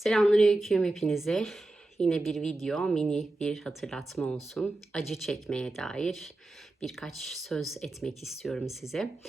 Selamünaleyküm hepinize. Yine bir video, mini bir hatırlatma olsun. Acı çekmeye dair birkaç söz etmek istiyorum size.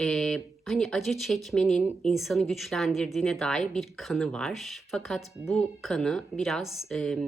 Ee, hani acı çekmenin insanı güçlendirdiğine dair bir kanı var. Fakat bu kanı biraz e,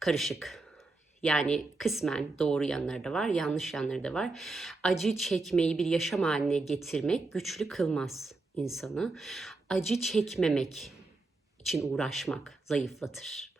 karışık. Yani kısmen doğru yanları da var, yanlış yanları da var. Acı çekmeyi bir yaşam haline getirmek güçlü kılmaz insanı. Acı çekmemek için uğraşmak zayıflatır.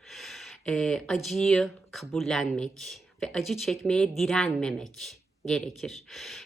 Ee, acıyı kabullenmek ve acı çekmeye direnmemek gerekir.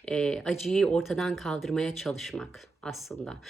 Ee, acıyı ortadan kaldırmaya çalışmak aslında.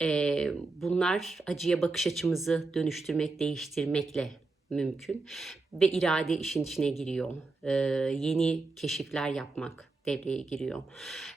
Ee, bunlar acıya bakış açımızı dönüştürmek, değiştirmekle mümkün ve irade işin içine giriyor. Ee, yeni keşifler yapmak devreye giriyor.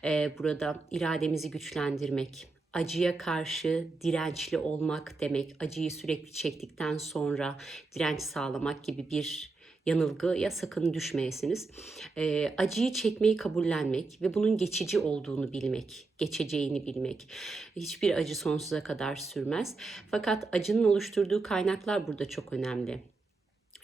Ee, burada irademizi güçlendirmek, acıya karşı dirençli olmak demek, acıyı sürekli çektikten sonra direnç sağlamak gibi bir yanılgıya sakın düşmeyesiniz. Ee, acıyı çekmeyi kabullenmek ve bunun geçici olduğunu bilmek, geçeceğini bilmek. Hiçbir acı sonsuza kadar sürmez. Fakat acının oluşturduğu kaynaklar burada çok önemli.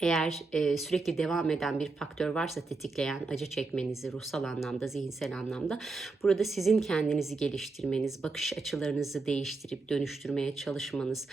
Eğer e, sürekli devam eden bir faktör varsa tetikleyen acı çekmenizi ruhsal anlamda, zihinsel anlamda burada sizin kendinizi geliştirmeniz, bakış açılarınızı değiştirip dönüştürmeye çalışmanız,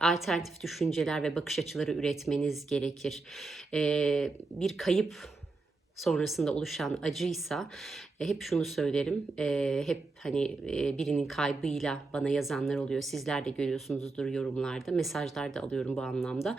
alternatif düşünceler ve bakış açıları üretmeniz gerekir. E, bir kayıp sonrasında oluşan acıysa e, hep şunu söylerim. E, hep hani e, birinin kaybıyla bana yazanlar oluyor. Sizler de görüyorsunuzdur yorumlarda. Mesajlar da alıyorum bu anlamda.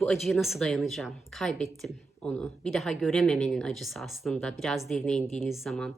Bu acıya nasıl dayanacağım? Kaybettim onu. Bir daha görememenin acısı aslında. Biraz derine indiğiniz zaman,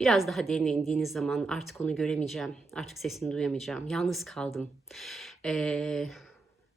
biraz daha derine indiğiniz zaman artık onu göremeyeceğim. Artık sesini duyamayacağım. Yalnız kaldım. Eee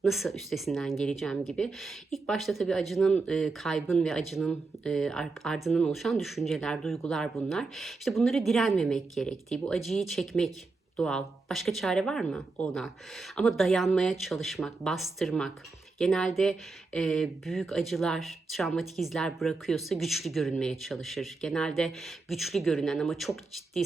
nasıl üstesinden geleceğim gibi. İlk başta tabii acının, e, kaybın ve acının e, ardından oluşan düşünceler, duygular bunlar. İşte bunları direnmemek gerektiği, bu acıyı çekmek doğal. Başka çare var mı ona? Ama dayanmaya çalışmak, bastırmak, genelde e, büyük acılar, travmatik izler bırakıyorsa güçlü görünmeye çalışır. Genelde güçlü görünen ama çok ciddi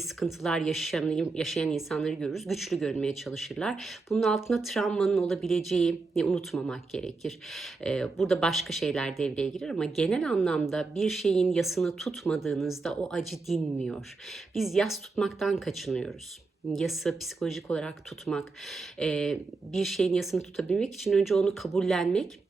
sıkıntılar yaşayan, yaşayan insanları görürüz. Güçlü görünmeye çalışırlar. Bunun altında travmanın olabileceğini unutmamak gerekir. E, burada başka şeyler devreye girer ama genel anlamda bir şeyin yasını tutmadığınızda o acı dinmiyor. Biz yas tutmaktan kaçınıyoruz yası psikolojik olarak tutmak, e, bir şeyin yasını tutabilmek için önce onu kabullenmek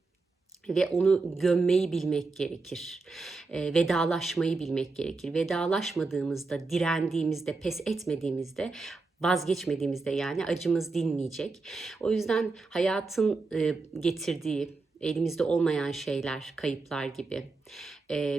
ve onu gömmeyi bilmek gerekir. E, vedalaşmayı bilmek gerekir. Vedalaşmadığımızda, direndiğimizde, pes etmediğimizde vazgeçmediğimizde yani acımız dinmeyecek. O yüzden hayatın e, getirdiği elimizde olmayan şeyler, kayıplar gibi,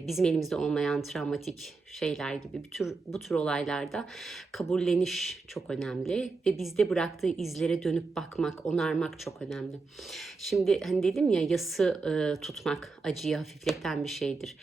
bizim elimizde olmayan travmatik şeyler gibi bir tür, bu tür olaylarda kabulleniş çok önemli ve bizde bıraktığı izlere dönüp bakmak, onarmak çok önemli. Şimdi hani dedim ya yası e, tutmak acıyı hafifleten bir şeydir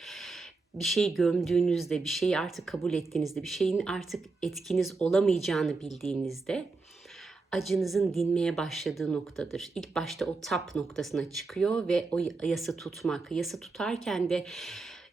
bir şeyi gömdüğünüzde, bir şeyi artık kabul ettiğinizde, bir şeyin artık etkiniz olamayacağını bildiğinizde acınızın dinmeye başladığı noktadır. İlk başta o tap noktasına çıkıyor ve o yası tutmak. Yası tutarken de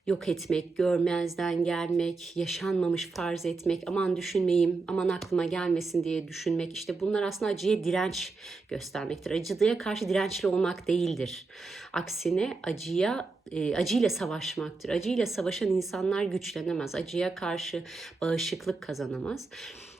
yok etmek, görmezden gelmek, yaşanmamış farz etmek, aman düşünmeyeyim, aman aklıma gelmesin diye düşünmek. İşte bunlar aslında acıya direnç göstermektir. Acıya karşı dirençli olmak değildir. Aksine acıya e, acıyla savaşmaktır. Acıyla savaşan insanlar güçlenemez. Acıya karşı bağışıklık kazanamaz.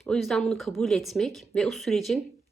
O yüzden bunu kabul etmek ve o sürecin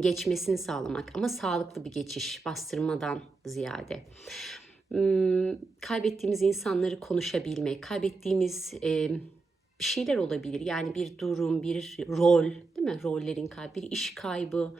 geçmesini sağlamak ama sağlıklı bir geçiş bastırmadan ziyade. Hmm, kaybettiğimiz insanları konuşabilmek, kaybettiğimiz bir şeyler olabilir. Yani bir durum, bir rol, değil mi? Rollerin kaybı, bir iş kaybı,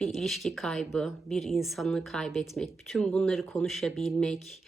bir ilişki kaybı, bir insanlığı kaybetmek. Bütün bunları konuşabilmek,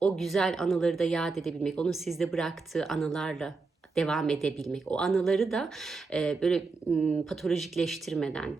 o güzel anıları da yad edebilmek, onun sizde bıraktığı anılarla devam edebilmek. O anıları da e, böyle patolojikleştirmeden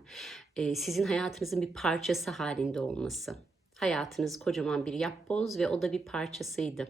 e, sizin hayatınızın bir parçası halinde olması. Hayatınız kocaman bir yapboz ve o da bir parçasıydı.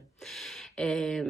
E,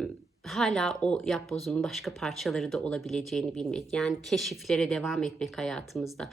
hala o yapbozun başka parçaları da olabileceğini bilmek. Yani keşiflere devam etmek hayatımızda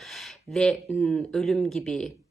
ve ölüm gibi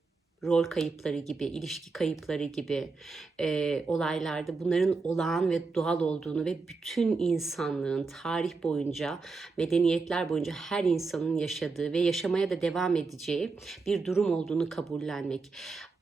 rol kayıpları gibi, ilişki kayıpları gibi e, olaylarda bunların olağan ve doğal olduğunu ve bütün insanlığın tarih boyunca, medeniyetler boyunca her insanın yaşadığı ve yaşamaya da devam edeceği bir durum olduğunu kabullenmek.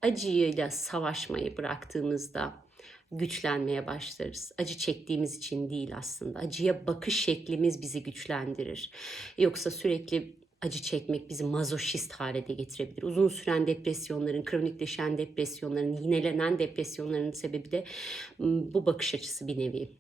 Acıyla savaşmayı bıraktığımızda güçlenmeye başlarız. Acı çektiğimiz için değil aslında. Acıya bakış şeklimiz bizi güçlendirir. Yoksa sürekli acı çekmek bizi mazoşist hale de getirebilir. Uzun süren depresyonların, kronikleşen depresyonların, yinelenen depresyonların sebebi de bu bakış açısı bir nevi.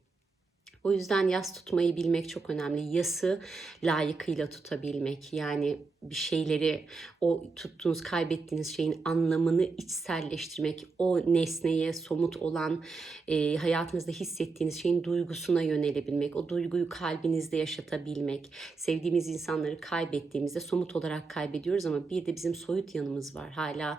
O yüzden yas tutmayı bilmek çok önemli. Yası layıkıyla tutabilmek. Yani bir şeyleri, o tuttuğunuz, kaybettiğiniz şeyin anlamını içselleştirmek. O nesneye, somut olan, e, hayatınızda hissettiğiniz şeyin duygusuna yönelebilmek. O duyguyu kalbinizde yaşatabilmek. Sevdiğimiz insanları kaybettiğimizde somut olarak kaybediyoruz ama bir de bizim soyut yanımız var. Hala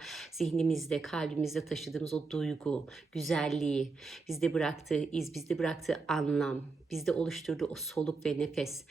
zihnimizde, kalbimizde taşıdığımız o duygu, güzelliği, bizde bıraktığı iz, bizde bıraktığı anlam, bizde oluşturduğu o soluk ve nefes.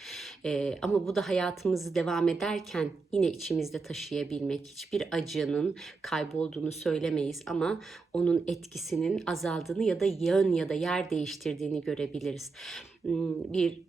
Ee, ama bu da hayatımızı devam ederken yine içimizde taşıyabilmek. Hiçbir acının kaybolduğunu söylemeyiz ama onun etkisinin azaldığını ya da yön ya da yer değiştirdiğini görebiliriz. Hmm, bir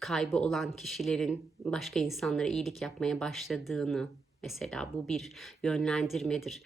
kaybı olan kişilerin başka insanlara iyilik yapmaya başladığını mesela bu bir yönlendirmedir.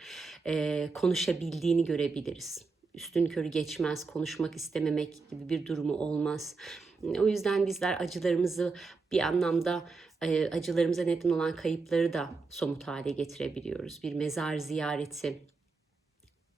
Ee, konuşabildiğini görebiliriz üstün körü geçmez, konuşmak istememek gibi bir durumu olmaz. O yüzden bizler acılarımızı bir anlamda e, acılarımıza neden olan kayıpları da somut hale getirebiliyoruz. Bir mezar ziyareti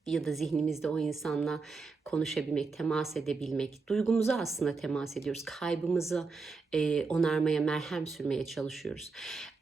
ya da zihnimizde o insanla konuşabilmek, temas edebilmek, duygumuza aslında temas ediyoruz. Kaybımızı e, onarmaya, merhem sürmeye çalışıyoruz.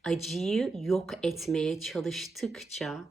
Acıyı yok etmeye çalıştıkça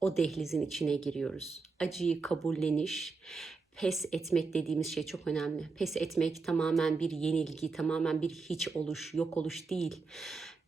o dehlizin içine giriyoruz. Acıyı kabulleniş, pes etmek dediğimiz şey çok önemli. Pes etmek tamamen bir yenilgi, tamamen bir hiç oluş, yok oluş değil.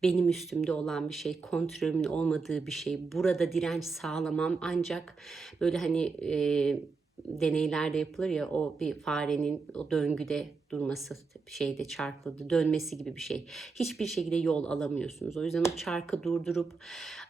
Benim üstümde olan bir şey, kontrolümün olmadığı bir şey. Burada direnç sağlamam ancak böyle hani e, deneylerde yapılır ya o bir farenin o döngüde durması şeyde çarklı dönmesi gibi bir şey. Hiçbir şekilde yol alamıyorsunuz. O yüzden o çarkı durdurup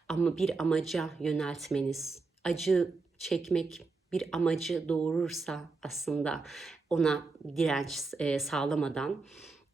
ama bir amaca yöneltmeniz, acı çekmek bir amacı doğurursa aslında ona direnç e, sağlamadan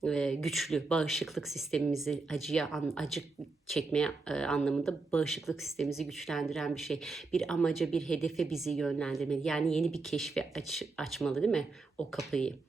e, güçlü bağışıklık sistemimizi acıya acı çekmeye e, anlamında bağışıklık sistemimizi güçlendiren bir şey. Bir amaca, bir hedefe bizi yönlendirmeli. Yani yeni bir keşfe aç, açmalı değil mi o kapıyı?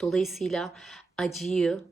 Dolayısıyla acıyı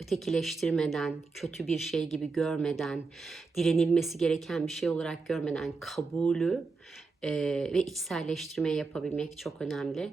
ötekileştirmeden, kötü bir şey gibi görmeden, direnilmesi gereken bir şey olarak görmeden kabulü e, ve içselleştirme yapabilmek çok önemli.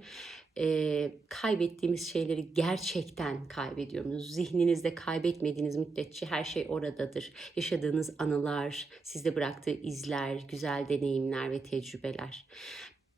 E, kaybettiğimiz şeyleri gerçekten kaybediyoruz. Zihninizde kaybetmediğiniz müddetçe her şey oradadır. Yaşadığınız anılar, sizde bıraktığı izler, güzel deneyimler ve tecrübeler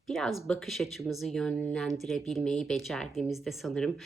biraz bakış açımızı yönlendirebilmeyi becerdiğimizde sanırım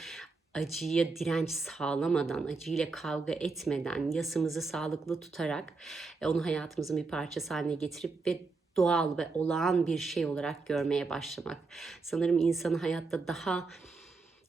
acıya direnç sağlamadan, acıyla kavga etmeden, yasımızı sağlıklı tutarak e, onu hayatımızın bir parçası haline getirip ve doğal ve olağan bir şey olarak görmeye başlamak. Sanırım insanı hayatta daha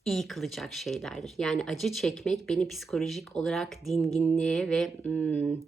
iyi kılacak şeylerdir. Yani acı çekmek beni psikolojik olarak dinginliğe ve hmm,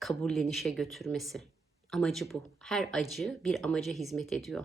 kabullenişe götürmesi. Amacı bu. Her acı bir amaca hizmet ediyor.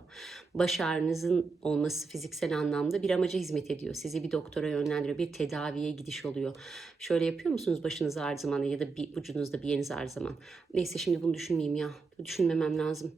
Baş ağrınızın olması fiziksel anlamda bir amaca hizmet ediyor. Sizi bir doktora yönlendiriyor, bir tedaviye gidiş oluyor. Şöyle yapıyor musunuz başınız ağrı zaman ya da bir ucunuzda bir yeriniz ağrı zaman? Neyse şimdi bunu düşünmeyeyim ya. Düşünmemem lazım.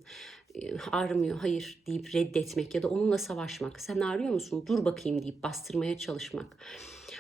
Ee, ağrımıyor, hayır deyip reddetmek ya da onunla savaşmak. Sen ağrıyor musun? Dur bakayım deyip bastırmaya çalışmak.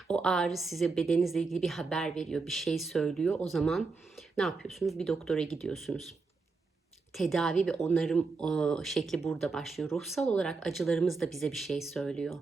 O ağrı size bedeninizle ilgili bir haber veriyor, bir şey söylüyor. O zaman ne yapıyorsunuz? Bir doktora gidiyorsunuz tedavi ve onarım o, şekli burada başlıyor. Ruhsal olarak acılarımız da bize bir şey söylüyor.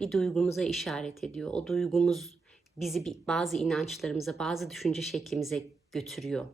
Bir duygumuza işaret ediyor. O duygumuz bizi bir, bazı inançlarımıza, bazı düşünce şeklimize götürüyor.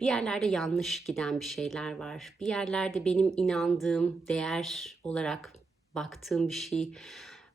Bir yerlerde yanlış giden bir şeyler var. Bir yerlerde benim inandığım, değer olarak baktığım bir şey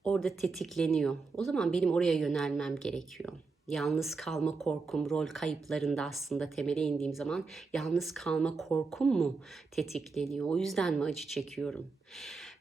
orada tetikleniyor. O zaman benim oraya yönelmem gerekiyor yalnız kalma korkum, rol kayıplarında aslında temele indiğim zaman yalnız kalma korkum mu tetikleniyor? O yüzden mi acı çekiyorum?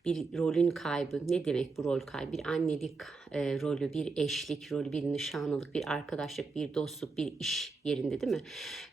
Bir rolün kaybı. Ne demek bu rol kaybı? Bir annelik e, rolü, bir eşlik rolü, bir nişanlılık, bir arkadaşlık, bir dostluk, bir iş yerinde değil mi?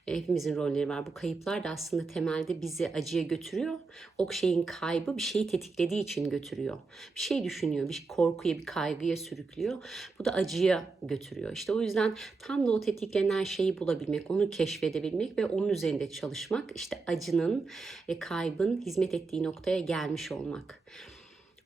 E, hepimizin rolleri var. Bu kayıplar da aslında temelde bizi acıya götürüyor. O şeyin kaybı bir şeyi tetiklediği için götürüyor. Bir şey düşünüyor, bir korkuya, bir kaygıya sürüklüyor. Bu da acıya götürüyor. İşte o yüzden tam da o tetiklenen şeyi bulabilmek, onu keşfedebilmek ve onun üzerinde çalışmak, işte acının ve kaybın hizmet ettiği noktaya gelmiş olmak.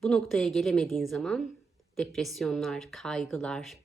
Bu noktaya gelemediğin zaman depresyonlar, kaygılar,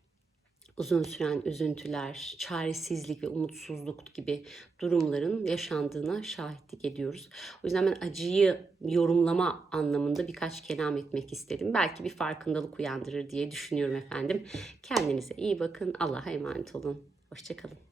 uzun süren üzüntüler, çaresizlik ve umutsuzluk gibi durumların yaşandığına şahitlik ediyoruz. O yüzden ben acıyı yorumlama anlamında birkaç kelam etmek istedim. Belki bir farkındalık uyandırır diye düşünüyorum efendim. Kendinize iyi bakın. Allah'a emanet olun. Hoşçakalın.